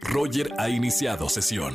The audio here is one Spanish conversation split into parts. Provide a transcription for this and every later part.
Roger ha iniciado sesión.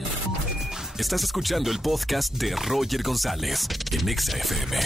Estás escuchando el podcast de Roger González en XFM.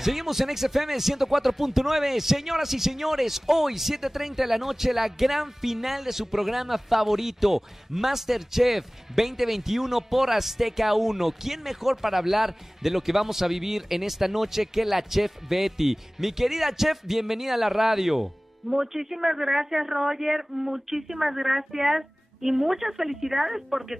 Seguimos en XFM 104.9. Señoras y señores, hoy 7.30 de la noche, la gran final de su programa favorito, Masterchef 2021 por Azteca 1. ¿Quién mejor para hablar de lo que vamos a vivir en esta noche que la chef Betty? Mi querida chef, bienvenida a la radio. Muchísimas gracias, Roger. Muchísimas gracias y muchas felicidades porque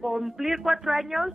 cumplir cuatro años,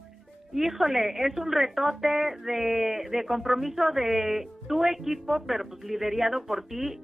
híjole, es un retote de, de compromiso de tu equipo, pero pues liderado por ti.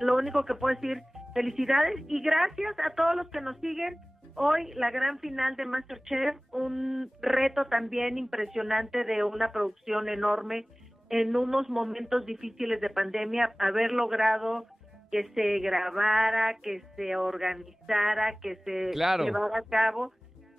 Lo único que puedo decir, felicidades y gracias a todos los que nos siguen. Hoy la gran final de Masterchef, un reto también impresionante de una producción enorme en unos momentos difíciles de pandemia, haber logrado que se grabara, que se organizara, que se llevara a cabo.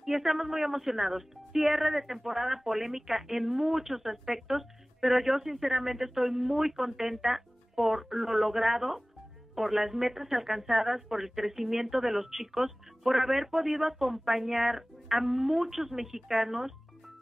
Y estamos muy emocionados. Cierre de temporada polémica en muchos aspectos, pero yo sinceramente estoy muy contenta por lo logrado, por las metas alcanzadas, por el crecimiento de los chicos, por haber podido acompañar a muchos mexicanos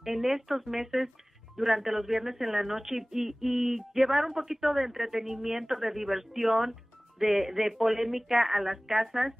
en estos meses durante los viernes en la noche y, y llevar un poquito de entretenimiento, de diversión, de, polémica a las casas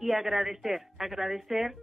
y agradecer, agradecer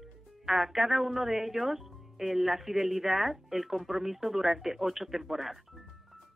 a cada uno de ellos eh, la fidelidad, el compromiso durante ocho temporadas.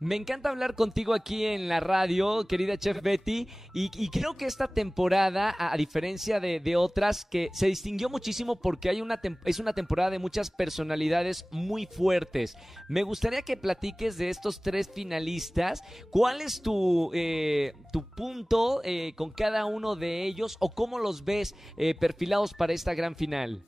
Me encanta hablar contigo aquí en la radio, querida Chef Betty, y, creo que esta temporada, a, diferencia de, otras, que se distinguió muchísimo porque hay una es una temporada de muchas personalidades muy fuertes. Me gustaría que platiques de estos tres finalistas. ¿Cuál es tu, eh, tu punto eh, con cada uno de ellos o cómo los ves eh, perfilados para esta gran final?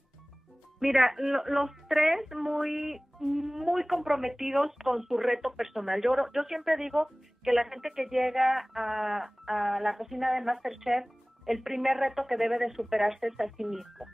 Mira, los tres muy muy comprometidos con su reto personal. Yo, yo siempre digo que la gente que llega a, a la cocina de Masterchef, el primer reto que debe de superarse es a sí mismo.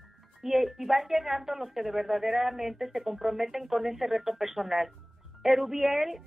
Y, y van llegando los que de verdaderamente se comprometen con ese reto personal. Erubiel,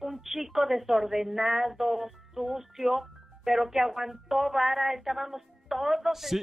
un chico desordenado, sucio, pero que aguantó vara, estábamos todos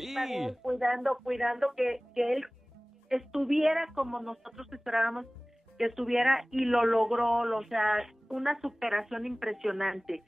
cuidando, cuidando que, que él estuviera como nosotros esperábamos que estuviera y lo logró, o sea, una superación impresionante.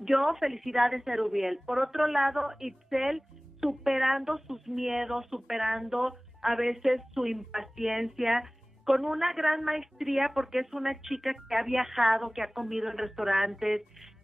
Yo felicidades Erubiel. Por otro lado, Itzel superando sus miedos, superando a veces su impaciencia, con una gran maestría porque es una chica que ha viajado, que ha comido en restaurantes,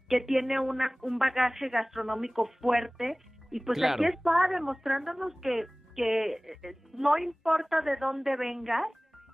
que tiene una, un bagaje gastronómico fuerte y pues aquí está demostrándonos que que eh, no importa de dónde vengas,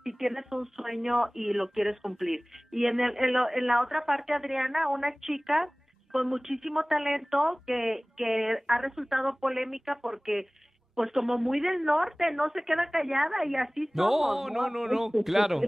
si tienes un sueño y lo quieres cumplir. Y en, el, en, la otra parte, Adriana, una chica con muchísimo talento que, que ha resultado polémica porque pues como muy del norte, no se queda callada y así somos. No, no, no, no, claro.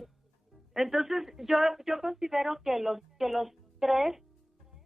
Entonces, yo yo considero que los que los tres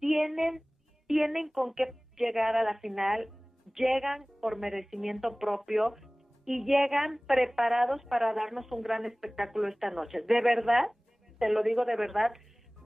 tienen tienen con qué llegar a la final llegan por merecimiento propio y llegan preparados para darnos un gran espectáculo esta noche. De verdad, te lo digo de verdad,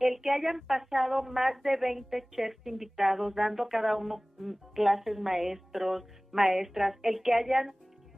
el que hayan pasado más de 20 chefs invitados, dando cada uno mm, clases maestros, maestras, el que hayan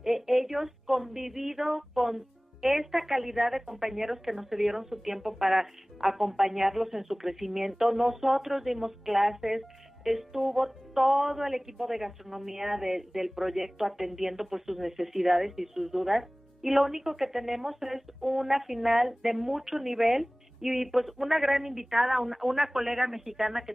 eh, ellos convivido con esta calidad de compañeros que nos dieron su tiempo para acompañarlos en su crecimiento. Nosotros dimos clases, estuvo todo el equipo de gastronomía del proyecto atendiendo pues sus necesidades y sus dudas. Y lo único que tenemos es una final de mucho nivel y pues una gran invitada, una, una colega mexicana que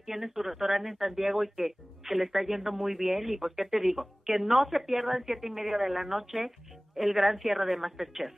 tiene su restaurante en San Diego y que, que le está yendo muy bien. Y pues qué te digo, que no se pierdan siete y media de la noche el gran cierre de Masterchef.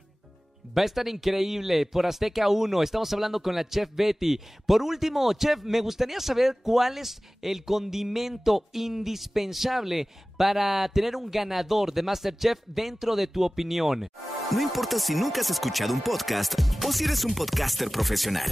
Va a estar increíble por Azteca 1. Estamos hablando con la chef Betty. Por último, chef, me gustaría saber cuál es el condimento indispensable para tener un ganador de MasterChef dentro de tu opinión. No importa si nunca has escuchado un podcast o si eres un podcaster profesional.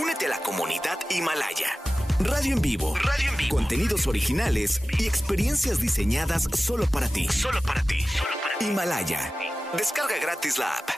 Únete a la comunidad Himalaya. Radio en vivo. Radio en vivo. Contenidos originales y experiencias diseñadas solo para ti. Solo para ti. Solo para ti. Himalaya. Descarga gratis la app.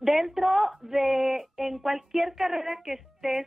Dentro de, en cualquier carrera que estés,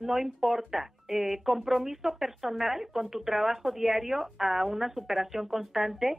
no importa, eh, compromiso personal con tu trabajo diario a una superación constante,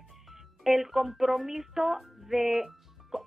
el compromiso de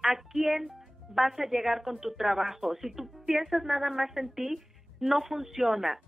a quién vas a llegar con tu trabajo. Si tú piensas nada más en ti, no funciona.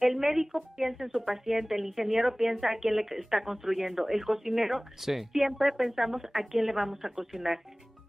El médico piensa en su paciente, el ingeniero piensa a quién le está construyendo, el cocinero siempre pensamos a quién le vamos a cocinar.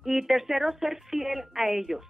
Y tercero, ser fiel a ellos,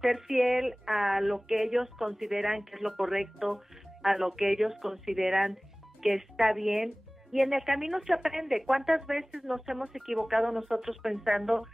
ser fiel a lo que ellos consideran que es lo correcto, a lo que ellos consideran que está bien. Y en el camino se aprende. ¿Cuántas veces nos hemos equivocado nosotros pensando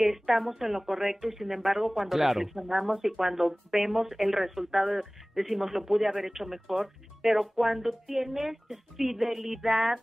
que estamos en lo correcto y sin embargo cuando reflexionamos y cuando vemos el resultado decimos lo pude haber hecho mejor, pero cuando tienes fidelidad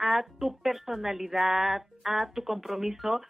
a tu personalidad, a tu compromiso,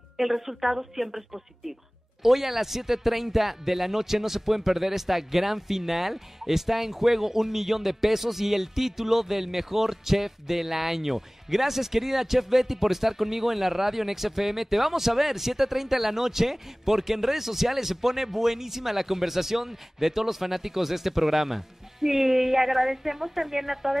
el resultado siempre es positivo. Hoy a las 7.30 de la noche no se pueden perder esta gran final. Está en juego un millón de pesos y el título del mejor chef del año. Gracias querida Chef Betty por estar conmigo en la radio en XFM. Te vamos a ver 7.30 de la noche porque en redes sociales se pone buenísima la conversación de todos los fanáticos de este programa. Sí, agradecemos también a toda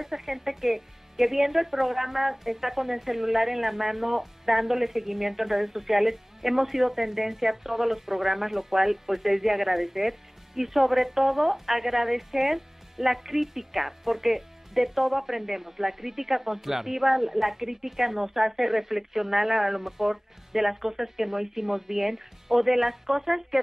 esa gente que que viendo el programa está con el celular en la mano dándole seguimiento en redes sociales. Hemos sido tendencia a todos los programas, lo cual pues es de agradecer y sobre todo agradecer la crítica, porque de todo aprendemos. La crítica constructiva, la crítica nos hace reflexionar a lo mejor de las cosas que no hicimos bien o de las cosas que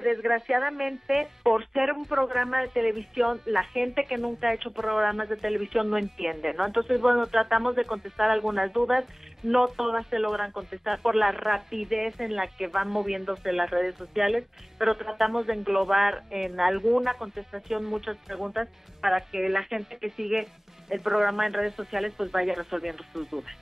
desgraciadamente por ser un programa de televisión la gente que nunca ha hecho programas de televisión no entiende, ¿no? Entonces, bueno, tratamos de contestar algunas dudas, no todas se logran contestar por la rapidez en la que van moviéndose las redes sociales, pero tratamos de englobar en alguna contestación muchas preguntas para que la gente que sigue el programa en redes sociales pues vaya resolviendo sus dudas.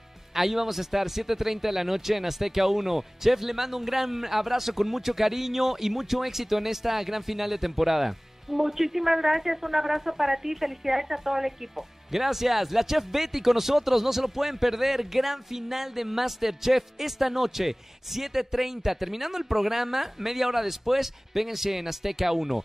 Ahí vamos a estar, 7.30 de la noche en Azteca 1. Chef, le mando un gran abrazo con mucho cariño y mucho éxito en esta gran final de temporada. Muchísimas gracias, un abrazo para ti, felicidades a todo el equipo. Gracias, la chef Betty con nosotros, no se lo pueden perder, gran final de Masterchef esta noche, 7.30, terminando el programa, media hora después, vénganse en Azteca 1.